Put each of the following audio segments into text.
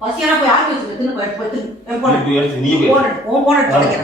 பசியான போய் ஆக்கி வச்சுக்க தின்னு போய் போய் தின்னு. என் போன இப்ப எடுத்து நீ. போன போன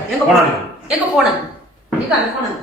எங்க போன எங்க போனது எங்க அங்க போனது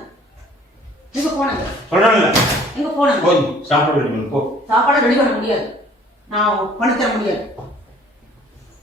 எங்க போனது சொல்றேன்ல. எங்க போனது போய் சாப்பாடு ரெடி பண்ணு போ. சாப்பாடு ரெடி பண்ண முடியாது. நான் பண்ணி தர முடியாது.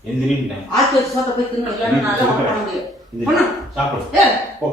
எந்திரிட்டேன் ஆக்கி வச்சு சோத்த போய் தின்னு. இல்லைன்னா நல்லா பண்ண முடியாது. பண்ணு. சாப்பிடு. ஏ. போ.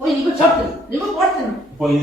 போய் நீ போய் சாப்பிட்டு நீ போய் போட்டு போய்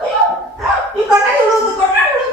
ஐயோ, நீ கொண்டாடி விடுவது கொண்டாடி விடு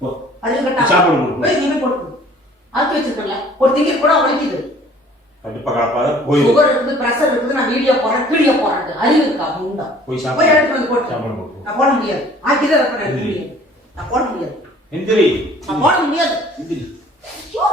போ அது கட்டா சாப்பாடு கொடு. போய் நீ போய் போட்டு ஆக்கி வச்சிருக்கல ஒரு திங்கிற கூட வலிக்குது கண்டிப்பா கலப்பாத. போய் சுகர் இருக்குது பிரஷர் இருக்குது நான் வீடியோ போடுறேன் வீடியோ போடுறேன் அறிவு இருக்கா? உண்டா? போய் எடுத்து வந்து போட்டு. நான் போட முடியாது. ஆக்கிதான் இருப்பேன் நான் போட முடியாது. எந்திரி நான் போட முடியாது. எந்திரி ஐயோ,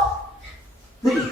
எந்திரி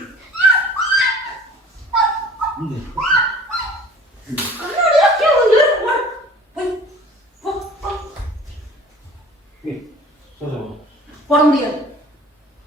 போடு. முடியாது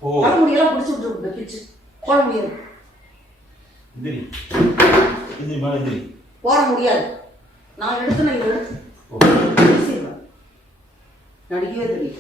போ போட முடியல பிடிச்சு விட்டு கிச்சு. போட முடியாது எந்திரி எந்திரி மேல எந்திரி போட முடியாது. நான் எடுத்து நான் எடுத்து. நடிக்கவே தெரியும்.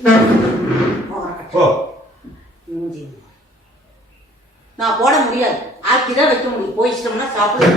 நான் போட முடியாது. ஆக்கி தான் வைக்க முடியும். போயிச்சிட்டோம்னா சாப்பிட.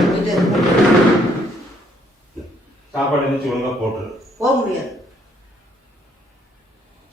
சாப்பாடு இருந்துச்சு ஒழுங்கா போட்டுரு. போக முடியாது.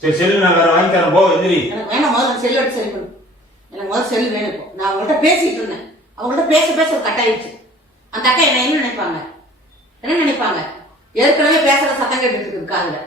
சரி செல்லு நான் வேற வாங்கி தரேன். போ எந்திரி. எனக்கு வேணாம் முதல்ல செல் எடுத்து சரி பண்ணு. எனக்கு முதல்ல செல் வேணும் இப்போ. நான் அவங்கள்ட்ட பேசிட்டு இருந்தேன். அவங்கள்ட்ட பேச பேச ஒரு கட்டாயிடுச்சு. அந்த அக்கா என்ன என்ன நினைப்பாங்க? என்ன நினைப்பாங்க? ஏற்கனவே பேசுற சத்தம் கேட்டுட்டு இருக்கு காதுல.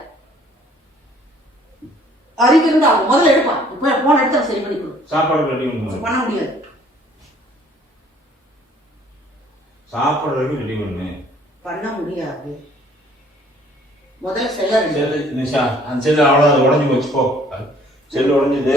அறிவு இருந்து அவங்க முதல்ல எடுப்பான் இப்போ போன எடுத்து சரி பண்ணி கொடு. சாப்பாடு ரெடி பண்ணு பண்ண முடியாது. சாப்பிடுறதுக்கு ரெடி பண்ணு பண்ண முடியாது. முதல்ல செல்ல செல்லு நிஷா அந்த செல்லு அவ்வளோ அது உடஞ்சி போச்சு போ. செல்லு உடஞ்சது.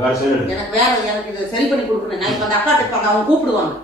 வேற செல்லு. எனக்கு வேற எனக்கு இதை சரி பண்ணி கொடுக்கணும். நான் இப்போ அந்த அக்காட்ட இருப்பாங்க அவங்க கூப்பிடுவாங்க.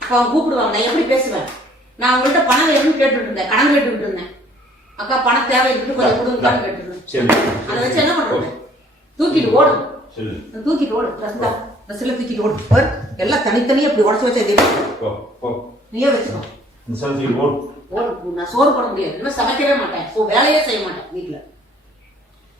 அப்போ அவங்க கூப்பிடுவாங்க நான் எப்படி பேசுவேன்? நான் அவங்கள்ட்ட பணம் வேணும்னு கேட்டுட்டு இருந்தேன் கடன் கேட்டுட்டு இருந்தேன். அக்கா பணம் தேவை இருக்குது கொஞ்சம் கொடுங்கன்னு செல்லு. அதை வச்சு என்ன பண்றது? தூக்கிட்டு ஓடும். தூக்கிட்டு ஓடு இந்த இந்த செல்லை தூக்கிட்டு ஓடு. பாரு எல்லாம் தனித்தனியா இப்படி உடச்சு வச்சு போ நீயே வச்சுக்கோ. நான் சோறு போட முடியாது. இனிமேல் சமைக்கவே மாட்டேன். ஸோ வேலையே செய்ய மாட்டேன் வீட்டில்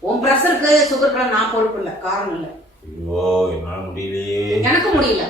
உன் ப்ரெஷருக்கு சுகருக்கு நான் பொறுப்பு இல்லை. காரணம் இல்லை. ஐயோ எனக்கு முடியல.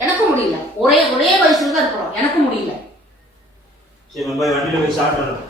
எனக்கு முடியல. ஒரே ஒரே வயசுல தான் இருக்கிறோம். எனக்கு முடியல. சரி நம்ம வண்டியில போய் சாப்பிடணும்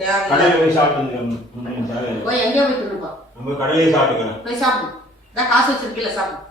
தேவையில்ல. கடையில போய் சாப்பிட்டு போய் எங்கேயோ போய் தின்னுப்பா. நம்ம கடையிலே சாப்பிட்டுக்கிறேன். போய் சாப்பிடு. இதான் காசு வச்சிருக்கீல சாப்பிடு.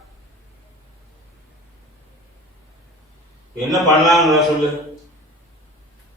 என்ன பண்ணலாம்னு சொல்லு.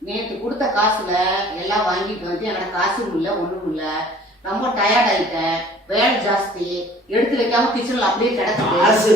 நேற்று கொடுத்த காசுல எல்லாம் வாங்கிட்டு வந்து எனக்கு காசும் இல்லை ஒண்ணும் இல்லை ரொம்ப டயர்ட் ஆயிட்டேன். வேலை ஜாஸ்தி. எடுத்து வைக்காம கிச்சன்ல அப்படியே கிடக்குது. காசு.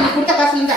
நீ கொடுத்த காசு இந்த.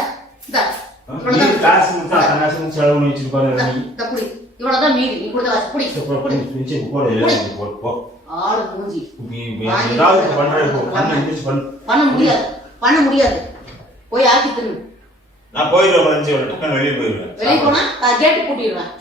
இவ்வளவுதான் மீதி. நீ கொடுத்த காசு. குடி. ஆளு மூஞ்சி. பண்ண முடியாது. பண்ண முடியாது. போய் ஆக்கி தின்னு நான் போயிடுவேன் பதினஞ்சு ஒரு டக்குனு வெளியே போயிடுவேன். வெளியே போனா கேட்டு பூட்டிடுவேன்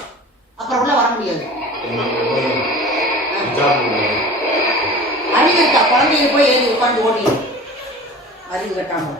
அப்புறம் உள்ள வர முடியாது. அறிவு இருக்கா குழந்தைங்க போய் ஏறி உட்காந்து ஓடி. அறிவு கட்டாம.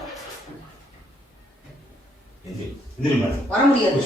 வர முடியாது.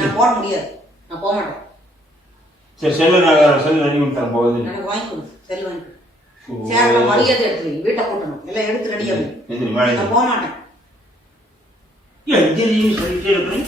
நான் போட முடியாது. நான் போக மாட்டேன். சரி செல்லு நான் செல்லு ரெடி பண்ணி தரேன் போகுது. எனக்கு வாங்கி கொடு. செல் வாங்கி கொடு. சேர்ல மரியாதை எடுத்து வை வீட்டை கூட்டணும். எல்லாம் எடுத்து ரெடியா வை எந்திரி மேடம். நான் போக மாட்டேன். எந்திரி சொல்லிட்டே இருக்கிறேன்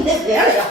இதே வேலையா?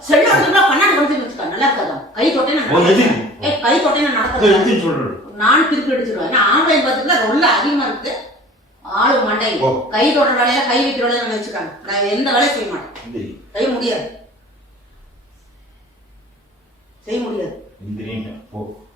செல்ல கண்ணாடி வச்சுக்கோ, நல்லா இருக்காதா? கை? நடக்காது. ஏய், கை தொட்டேன்னா நடக்காது. நான் திருப்பி அடிச்சிருவேன் ஏன்னா ஆன்லைன் பக்கத்துல ரொம்ப அதிகமா இருக்கு ஆளு மண்டை. கை தொடுற வேலையில கை வைக்கிற வேலையில நான் எந்த வேலையும் செய்ய மாட்டேன் செய்ய முடியாது செய்ய முடியாது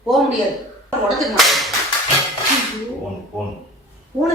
போக முடியாது உடச்சிக்க மாட்டேன்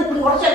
இப்படி உடச்சா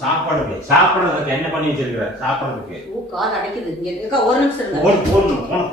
சாப்பாடுக்கு சாப்பிடுறதுக்கு என்ன பண்ணி வச்சிருக்கிற சாப்பிடுறதுக்கு ஓ காது அடைக்குது இங்க இருக்கா ஒரு நிமிஷம் இருங்க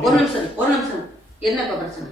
ஒரு நிமிஷம் ஒரு நிமிஷம் என்ன இப்ப பிரச்சனை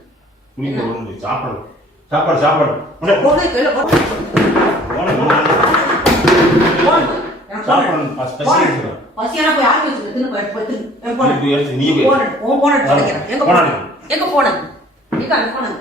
குடிக்க ஒன்று சாப்பாடு சாப்பாடு சாப்பாடு உடனே போ. கையில பசி- போய் ஆக்கி நீ போய் எடுத்து, எங்க எங்க அங்க போனது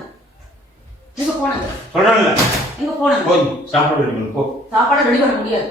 எங்க போனது சொல்றேன்ல எங்க போனது போய் சாப்பாடு ரெடி பண்ணு போ. சாப்பாடு ரெடி பண்ண முடியாது.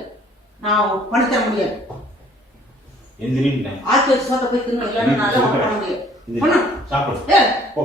நான் பண்ணி தர முடியாது. எந்திரிட்டேன் ஆக்கி வச்சு சோத்த போய் தின்னு இல்லைன்னா நல்லா பண்ண முடியாது. பண்ணு. சாப்பிடு. ஏ. போ.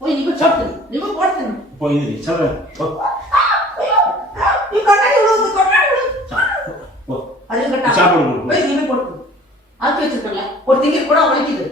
போய் நீ போய் சாப்பிட்டு நீ போய் போட்டு தின்னு போ எந்திரி. சொல்றேன். போ. நீ கொண்டாடி விடு கொண்டாடி விடு. போ. அது கட்டா சாப்பிடு கொடு. போய் நீ போய் போட்டு தின்னு. ஆக்கி வச்சிருக்கல ஒரு திங்கி கூட வலிக்குது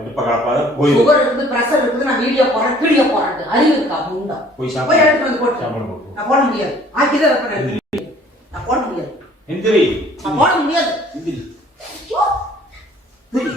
கண்டிப்பா கலப்பாத போய் சுகர் இருக்குது பிரஷர் இருக்குது நான் வீடியோ போறேன் வீடியோ போறேன் அறிவு இருக்கா முண்டா போய் போய் சாப்பிடு. எடுத்து வந்து போட்டு. சாப்பாடு போட்டு நான் போட முடியாது. ஆக்கிதான் வைப்பேன் நான். போட முடியாது. எந்திரி. நான் போட முடியாது. எந்திரி. புடி.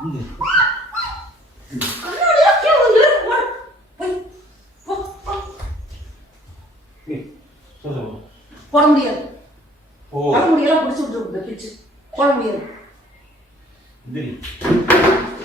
எந்திரி. போய். முடியாது. போட முடியல பிடிச்சு விட்டு பிச்சு. போட முடியாது எந்திரி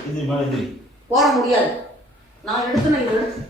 எந்திரி மேலே எந்திரி போட முடியாது. நான் எடுத்து நான் எடுத்து.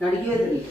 நடிக்கவே தெரியும்.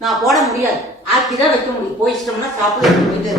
நான் போட முடியாது. ஆக்கி தான் வைக்க முடியும். போயிச்சிட்டோம்னா சாப்பிட போயிட்டே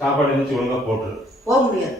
சாப்பாடு இருந்துச்சு ஒழுங்கா போட்டுரு போக முடியாது.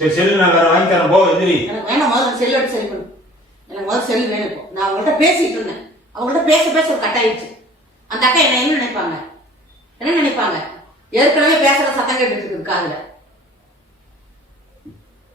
சரி செல்லு நான் வேற வாங்கி தரேன். போ எந்திரி. எனக்கு வேணாம் முதல்ல செல் எடுத்து சரி பண்ணு. எனக்கு முதல்ல செல் வேணும் இப்போ. நான் அவங்கள்ட்ட பேசிட்டு இருந்தேன். அவங்கள்ட்ட பேச பேச ஒரு கட் ஆயிடுச்சு அந்த அக்கா என்ன என்ன நினைப்பாங்க? என்ன நினைப்பாங்க? ஏற்கனவே பேசுற சத்தம் கேட்டுட்டு இருக்குது காதுல.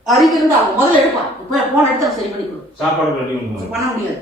அறிவு இருந்தா அவங்க முதல்ல எடுப்பான் இப்போ போன எடுத்து சரி பண்ணி கொடு சாப்பாடு ரெடி பண்ணு பண்ண முடியாது.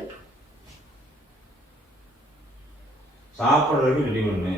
சாப்பாடு ரெடி ரெடி பண்ணு.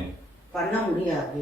பண்ண முடியாது.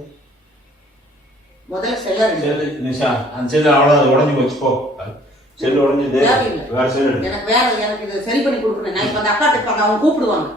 முதல்ல செல்ல நிஷா அந்த செல்லு அவ்வளோ அது உடஞ்சி வச்சு போ. செல்லு உடஞ்சது. வேற செல்லு. எனக்கு வேற எனக்கு இது சரி பண்ணி கொடுக்கணும். நான் இப்போ அந்த அக்கா இருப்பாங்க அவங்க கூப்பிடுவாங்க.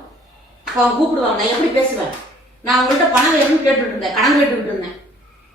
அப்போ அவங்க கூப்பிடுவாங்க நான் எப்படி பேசுவேன்? நான் அவங்கள்ட்ட பணம் வேணும்னு கேட்டுட்டு இருந்தேன் கடன் கேட்டுக்கிட்டு இருந்தேன்.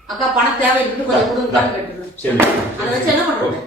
அக்கா பணம் தேவை இருக்குது கொஞ்சம் கொடுங்கன்னு கேட்டுட்டு இருந்தேன். செல்லு அதை வச்சு என்ன பண்றது?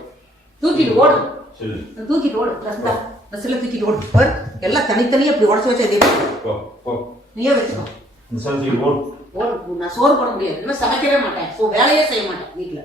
தூக்கிட்டு ஓடும். தூக்கிட்டு ஓடும் ரசந்தா ரசில தூக்கிட்டு ஓடும். பாரு, எல்லாம் தனித்தனியா இப்படி உடச்சு வச்சு அதே நீயே வச்சுக்கோ. ஓடும். நான் சோறு போட முடியாது. இன்னும் சமைக்கவே மாட்டேன். ஸோ வேலையே செய்ய மாட்டேன் வீட்டுல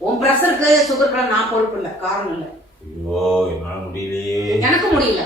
உன் ப்ரெஷருக்கு சுகருக்கு நான் பொறுப்பு இல்லை காரணம் இல்லை. ஐயோ என்னால முடியலையே. எனக்கு முடியல.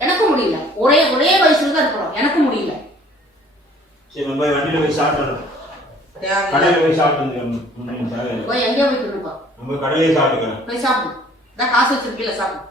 எனக்கு முடியல. ஒரே ஒரே வயசுல தான் இருக்கிறோம் எனக்கு முடியல சரி நம்ம போய் வண்டியில போய் சாப்பிட்டுறோம் தேவையில்ல. கடையில போய் சாப்பிட்டு போய் எங்கேயோ போய் தின்னுப்பா நம்ம கடையிலே சாப்பிட்டுக்கிறேன். போய் சாப்பிடு. காசு வச்சிருக்கீல சாப்பிடு.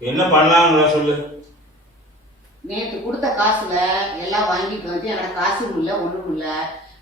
என்ன பண்ணலாம்னு சொல்லு. நேற்று கொடுத்த காசுல எல்லாம் வாங்கிட்டு வந்து எனக்கு காசும் இல்ல ஒண்ணும் இல்ல.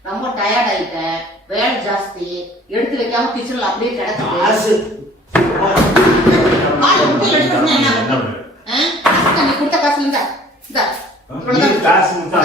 ரொம்ப டயர்ட் ஆயிட்டேன். வேலை ஜாஸ்தி. எடுத்து வைக்காம கிச்சன்ல அப்படியே கிடக்குது. காசு. கொடுத்த காசு இவ்வளவுதான் நீ காசு முட்டா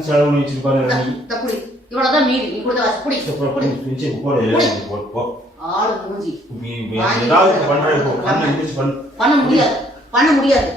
செலவு பண்ணி வச்சிருப்பாரு குடி. இவ்வளவுதான் மீதி. நீ கொடுத்த காசு குடி. குடி. போடு. போ. ஆளு மூஞ்சி. நீ ஏதாவது பண்ற இப்போ பண்ண எந்திரிச்சு பண்ணு. பண்ண முடியாது. பண்ண முடியாது.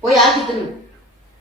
போய் ஆக்கி தின்னு.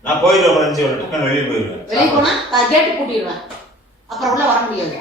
நான் போயிடுவேன் டக்குனு வெளியே போயிடுவேன். வெளியே போனா நான் கேட்டு பூட்டிடுவேன் அப்புறம் உள்ள வர முடியாது.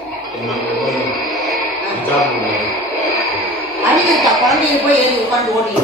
அறிவு இருக்கா குழந்தைங்க போய் ஏறி உட்காந்து ஓடி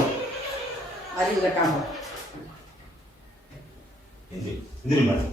அறிவு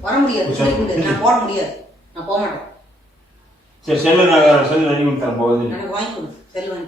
வர முடியாது. நான் போட முடியாது. நான் போக மாட்டேன். சரி செல்லு நான் செல்லு ரெடி பண்ணி தரேன் போகுது எனக்கு வாங்கி கொடு. செல் வாங்கி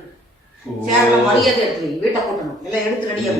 மரியாதை எடுத்து வை. வீட்டை கூட்டணும். எல்லாம் எடுத்து ரெடியா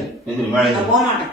வை. நான் போக மாட்டேன்.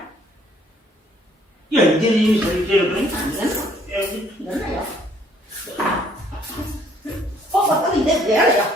இதே வேலையா?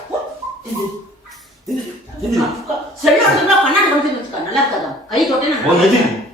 செல்ல கண்ணாடி கொண்டு வச்சுக்கோ. நல்லா இருக்காதா? கை?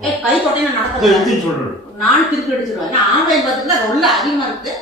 ஏய், கை தொட்டேன்னா நடக்காது? எந்திரி சொல்றேன். நான் திருப்பி அடிச்சிருவேன் ஏன்னா ஆன்லைன் பார்த்துட்டு ரொம்ப அதிகமா இருக்கு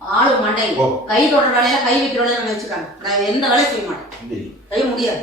ஆளு மண்டை. கை தொடுற வேலையில கை வைக்கிற வேலையில வச்சுக்காங்க நான் எந்த வேலையும் செய்ய மாட்டேன். செய்ய முடியாது.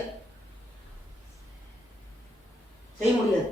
செய்ய முடியாது.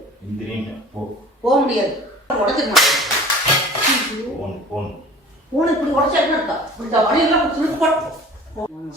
போக முடியாது. உடச்சிக்க மாட்டேன். போன் இப்படி உடச்சா என்ன இருக்கா இப்படி வழியெல்லாம் சுருக்கு போட்டு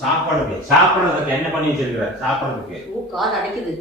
சாப்பாடுக்கு சாப்பிடுறதுக்கு என்ன பண்ணி வச்சிருக்கிற சாப்பிடுறதுக்கு. ஓ காது அடைக்குது.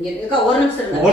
ஒரு நிமிஷம்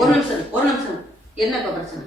ஒரு நிமிஷம் ஒரு நிமிஷம். என்ன பிரச்சனை?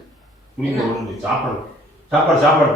குடிக்க ஒழுங்கு சாப்பாடு. சாப்பாடு சாப்பாடு.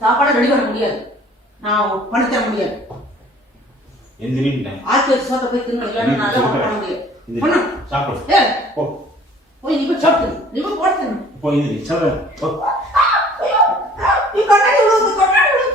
சாப்பாடு. ரெடி பண்ணு முடியாது. நான் பண்ணி முடியாது. எந்திரின்ட்டேன். ஆக்கி வச்சு சோத்த போய் தின்னு இல்லைன்னா நல்லா பண்ண முடியாது. எந்திரி. பண்ணு. சாப்பாடு. போய் நீ நீ போட்டு தின்னு போ எந்திரி சொல்றேன் போ. நீ கொண்டாடி விடு கொண்டாடி விடு.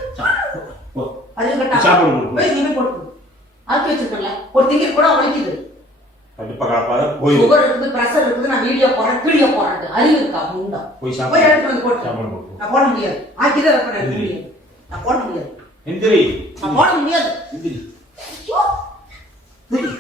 போ. அது கட்டா. சாப்பாடு கொடுக்கணும். போய் வச்சிருக்கல ஒரு திங்கிற கூட வலிக்குது கண்டிப்பா கலப்பாத. போய். சுகர் இருக்குது பிரஷர் இருக்குது நான் வீடியோ போடுறேன் வீடியோ போடுறேன் அறிவு இருக்கா? முண்டா போய் எடுத்து வந்து சாப்பாடு கொடுக்கணும். நான் போட முடியாது. ஆக்கிதான் வைப்பேன். முடியாது. நான் போட முடியாது. எந்திரி. நான் போட முடியாது. எந்திரி. ஐயோ! எந்திரி.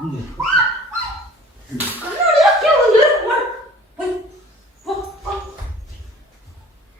எந்திரி. கண்ணாடியா கீழே வந்து இரு, போடு. போய், போ, போ.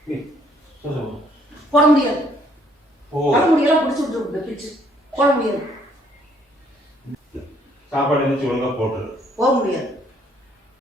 ஏய், போ, போ, போ. போட முடியாது